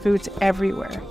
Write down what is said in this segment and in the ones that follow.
Food's everywhere.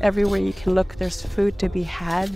Everywhere you can look, there's food to be had.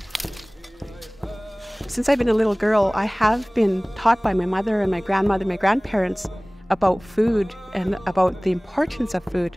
Since I've been a little girl, I have been taught by my mother and my grandmother, my grandparents, about food and about the importance of food.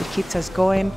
It keeps us going,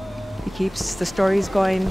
it keeps the stories going.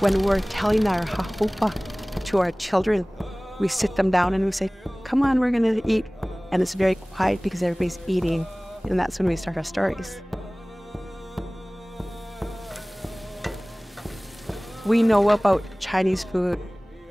When we're telling our hahupa to our children, we sit them down and we say, Come on, we're going to eat. And it's very quiet because everybody's eating. And that's when we start our stories. We know about Chinese food,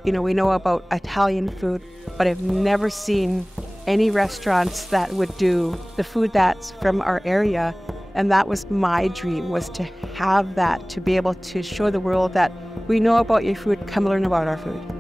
you know, we know about Italian food, but I've never seen any restaurants that would do the food that's from our area. And that was my dream was to have that, to be able to show the world that we know about your food, come learn about our food.